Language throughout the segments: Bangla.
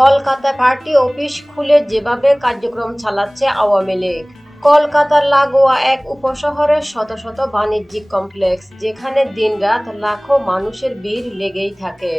কলকাতা পার্টি অফিস খুলে যেভাবে কার্যক্রম চালাচ্ছে আওয়ামী লীগ, কলকাতার লাগোয়া এক উপশহরের শত শত বাণিজ্যিক কমপ্লেক্স যেখানে দিনরাত লাখো মানুষের ভিড় লেগেই থাকে।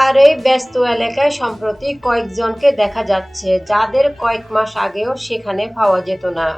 আর এই ব্যস্ত এলাকায় সম্প্রতি কয়েকজনকে দেখা যাচ্ছে যাদের কয়েক মাস আগেও সেখানে পাওয়া যেত না।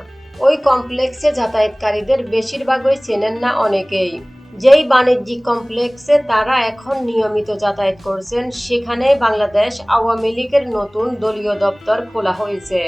ওই কমপ্লেক্সে যাতায়াতকারীদের বেশিরভাগই চেনেন না অনেকেই। যেই বাণিজ্যিক কমপ্লেক্সে তারা এখন নিয়মিত যাতায়াত করছেন, সেখানে বাংলাদেশ আওয়ামী লীগের নতুন দলীয় দপ্তর খোলা হয়েছে।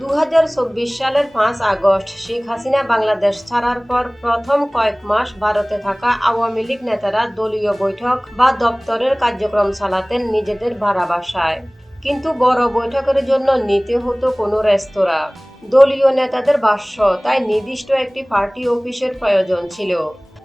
দু হাজার চব্বিশ সালের পাঁচ আগস্ট, শেখ হাসিনা বাংলাদেশ ছাড়ার পর প্রথম কয়েক মাস ভারতে থাকা আওয়ামী লীগ নেতারা দলীয় বৈঠক বা দপ্তরের কার্যক্রম চালাতেন নিজেদের ভাড়া বাসায়। কিন্তু বড় বৈঠকের জন্য নিতে হতো কোনো রেস্তোরাঁ। দলীয় নেতাদের ভাষ্য তাই নির্দিষ্ট একটি পার্টি অফিসের প্রয়োজন ছিল।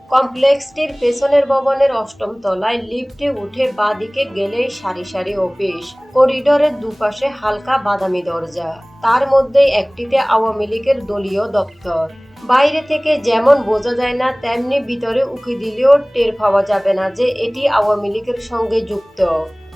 কমপ্লেক্সটির পেছনের ভবনের অষ্টম তলায় লিফটে উঠে বাঁদিকে গেলেই সারি সারি অফিস। করিডোরের দুপাশে হালকা বাদামি দরজা। তার মধ্যে একটিতে আওয়ামী লীগের দলীয় দপ্তর। বাইরে থেকে যেমন বোঝা যায় না, তেমনি ভিতরে উঁকি দিলেও টের পাওয়া যাবে না যে এটি আওয়ামী লীগের সঙ্গে যুক্ত।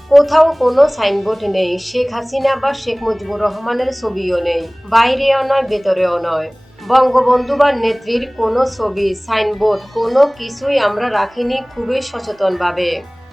কোথাও কোনো সাইনবোর্ড নেই, শেখ হাসিনা বা শেখ মুজিবুর রহমানের ছবিও নেই। বাইরেও নয়, ভেতরেও নয়। বঙ্গবন্ধু বা নেত্রীর কোনো ছবি, সাইনবোর্ড, কোনো কিছুই আমরা রাখিনি খুবই সচেতনভাবে।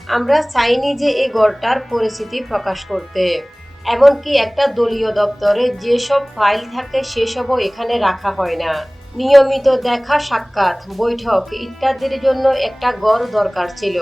আমরা চাইনি যে এই গড়টার পরিস্থিতি প্রকাশ করতে। এমনকি একটা দলীয় দপ্তরে যেসব ফাইল থাকে সেসবও এখানে রাখা হয় না। নিয়মিত দেখা, সাক্ষাৎ, বৈঠক ইত্যাদির জন্য একটা গড় দরকার ছিল।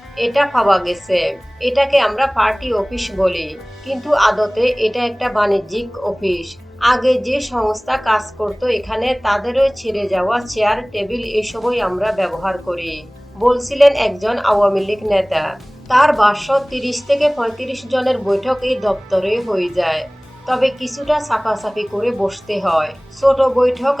এটা পাওয়া গেছে। এটাকে আমরা পার্টি অফিস বলি। কিন্তু আদতে এটা একটা বাণিজ্যিক অফিস। আগে যে সংস্থা কাজ করত, এখানে তাদেরও ছেড়ে যাওয়া চেয়ার টেবিল এসবই আমরা ব্যবহার করি, বলছিলেন একজন আওয়ামী লীগ নেতা। তার বাস্য তিরিশ থেকে পঁয়ত্রিশ জনের বৈঠক এই দপ্তরে হয়ে যায়। তবে কিছুটা সাফাসাফি করে বসতে হয়। ছোট বৈঠক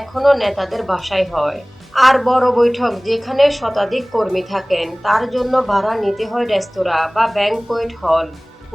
এখনও নেতাদের বাসায় হয়। আর বড় বৈঠক যেখানে শতাধিক কর্মী থাকেন, তার জন্য ভাড়া নিতে হয় রেস্তোরাঁ বা ব্যাংকোয়েট হল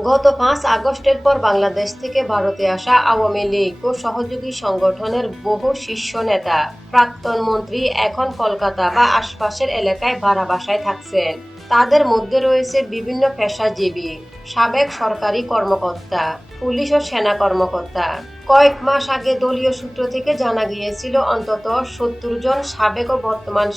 গত পাঁচ আগস্টের পর বাংলাদেশ থেকে ভারতে আসা আওয়ামী লীগ ও সহযোগী সংগঠনের বহু শীর্ষ নেতা। প্রাক্তন মন্ত্রী এখন কলকাতা বা আশপাশের এলাকায় ভাড়া বাসায় থাকছেন। তাদের মধ্যে রয়েছে বিভিন্ন পেশাজীবী, সাবেক সরকারি কর্মকর্তা, পুলিশ ও সেনা কর্মকর্তা। কয়েক মাস আগে দলীয় সূত্র থেকে জানা গিয়েছিল অন্তত সত্তর জন সাবেক ও বর্তমান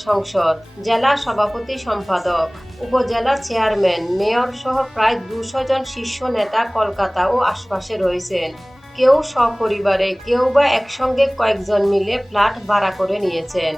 সংসদ, জেলা সভাপতি সম্পাদক, উপজেলা চেয়ারম্যান, মেয়র সহ প্রায় দুশো জন শীর্ষ নেতা কলকাতা ও আশপাশে রয়েছেন। কেউ সপরিবারে, কেউ বা একসঙ্গে কয়েকজন মিলে ফ্ল্যাট ভাড়া করে নিয়েছেন।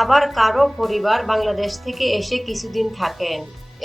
আবার কারও পরিবার বাংলাদেশ থেকে এসে কিছুদিন থাকেন।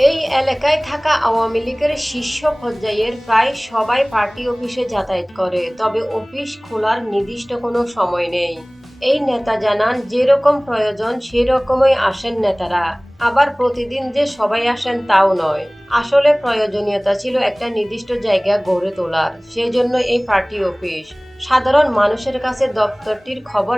এই এলাকায় থাকা আওয়ামী লীগের শীর্ষ পর্যায়ের প্রায় সবাই পার্টি অফিসে যাতায়াত করে, তবে অফিস খোলার নির্দিষ্ট কোনো সময় নেই। এই নেতা জানান, যেরকম প্রয়োজন, সেরকমই আসেন নেতারা। আবার প্রতিদিন যে সবাই আসেন তাও নয়। আসলে প্রয়োজনীয়তা ছিল একটা নির্দিষ্ট জায়গা গড়ে তোলার। সেই জন্য এই পার্টি অফিস। সাধারণ মানুষের কাছে দপ্তরটির খবর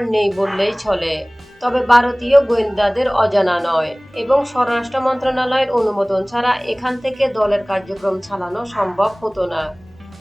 নেই বললেই চলে। তবে ভারতীয় গোয়েন্দাদের অজানা নয় এবং স্বরাষ্ট্র মন্ত্রণালয়ের অনুমোদন ছাড়া এখান থেকে দলের কার্যক্রম চালানো সম্ভব হতো না।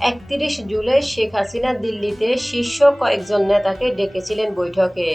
একত্রিশ জুলাই শেখ হাসিনা দিল্লিতে শীর্ষ কয়েকজন নেতাকে ডেকেছিলেন বৈঠকে।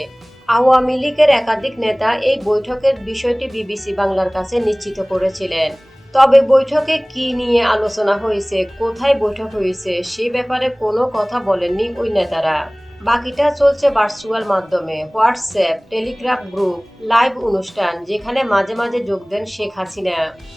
আওয়ামী লীগের একাধিক নেতা এই বৈঠকের বিষয়টি বিবিসি বাংলার কাছে নিশ্চিত করেছিলেন। তবে বৈঠকে কি নিয়ে আলোচনা হয়েছে, কোথায় বৈঠক হয়েছে, সে ব্যাপারে কোনো কথা বলেননি ওই নেতারা। বাকিটা চলছে ভার্চুয়াল মাধ্যমে। হোয়াটসঅ্যাপ টেলিগ্রাফ গ্রুপ লাইভ অনুষ্ঠান, যেখানে মাঝে মাঝে যোগ দেন শেখ হাসিনা।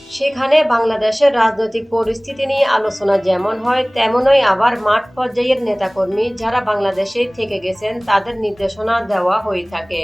সেখানে বাংলাদেশের রাজনৈতিক পরিস্থিতি নিয়ে আলোচনা যেমন হয়, তেমনই আবার মাঠ পর্যায়ের নেতাকর্মী যারা বাংলাদেশে থেকে গেছেন, তাদের নির্দেশনা দেওয়া হয়ে থাকে।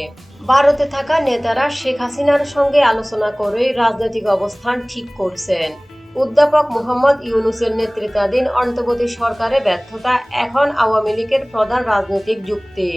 ভারতে থাকা নেতারা শেখ হাসিনার সঙ্গে আলোচনা করেই রাজনৈতিক অবস্থান ঠিক করছেন। অধ্যাপক মোহাম্মদ ইউনুসের নেতৃত্বাধীন অন্তর্বর্তী সরকারের ব্যর্থতা এখন আওয়ামী লীগের প্রধান রাজনৈতিক যুক্তি।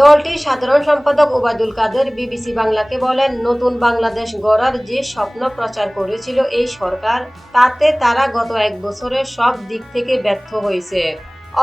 দলটির সাধারণ সম্পাদক ওবায়দুল কাদের বিবিসি বাংলাকে বলেন, নতুন বাংলাদেশ গড়ার যে স্বপ্ন প্রচার করেছিল এই সরকার, তাতে তারা গত এক বছরে সব দিক থেকে ব্যর্থ হয়েছে।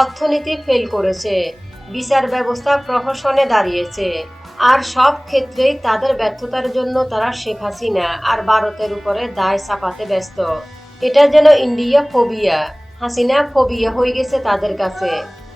অর্থনীতি ফেল করেছে, বিচার ব্যবস্থা প্রহসনে দাঁড়িয়েছে, আর সব ক্ষেত্রেই তাদের ব্যর্থতার জন্য তারা শেখ হাসিনা আর ভারতের উপরে দায় চাপাতে ব্যস্ত। এটা যেন ইন্ডিয়া ফোবিয়া। হাসিনা ফোবিয়া হয়ে গেছে তাদের কাছে।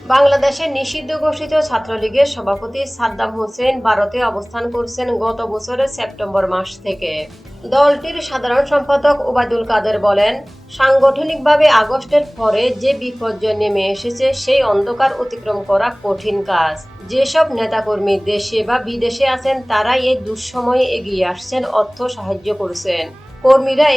বাংলাদেশে নিষিদ্ধ ঘোষিত ছাত্রলীগের সভাপতি সাদ্দাম হোসেন ভারতে অবস্থান করছেন গত বছরের সেপ্টেম্বর মাস থেকে। দলটির সাধারণ সম্পাদক ওবায়দুল কাদের বলেন, সাংগঠনিকভাবে আগস্টের পরে যে বিপর্যয় নেমে এসেছে সেই অন্ধকার অতিক্রম করা কঠিন কাজ। যেসব নেতাকর্মী দেশে বা বিদেশে আছেন, তারাই এই দুঃসময়ে এগিয়ে আসছেন, অর্থ সাহায্য করছেন। কর্মীরা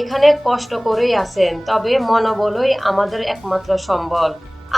এখানে কষ্ট করেই আছেন, তবে মনোবলই আমাদের একমাত্র সম্বল।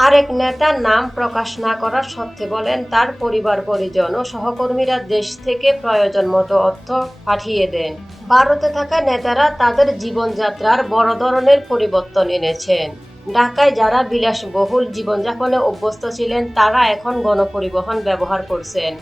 আরেক নেতা নাম প্রকাশ না করার সত্ত্বে বলেন, তার পরিবার পরিজন ও সহকর্মীরা দেশ থেকে প্রয়োজন মতো অর্থ পাঠিয়ে দেন। ভারতে থাকা নেতারা তাদের জীবনযাত্রার বড় ধরনের পরিবর্তন এনেছেন। ঢাকায় যারা বিলাসবহুল জীবনযাপনে অভ্যস্ত ছিলেন, তারা এখন গণপরিবহন ব্যবহার করছেন।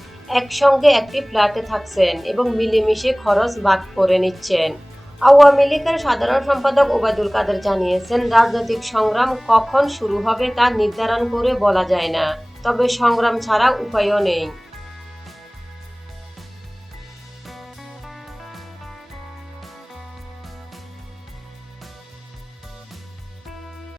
একসঙ্গে একটি ফ্ল্যাটে থাকছেন এবং মিলেমিশে খরচ ভাগ করে নিচ্ছেন। আওয়ামী লীগের সাধারণ সম্পাদক ওবায়দুল কাদের জানিয়েছেন, রাজনৈতিক সংগ্রাম কখন শুরু হবে তা নির্ধারণ করে বলা যায় না। তবে সংগ্রাম ছাড়া উপায়ও নেই।